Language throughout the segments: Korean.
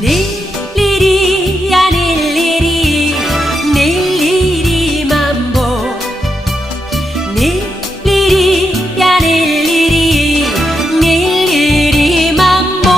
내일이야 내일이 내일이만 보. 내일이야 내일이 내일이만 보.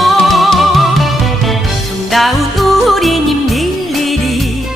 정다운 우리님 내일이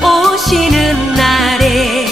오시는 날에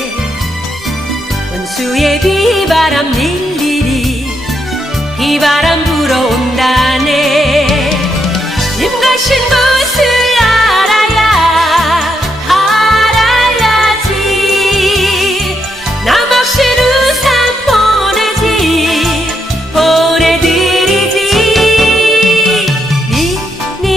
원수의 비바람 내일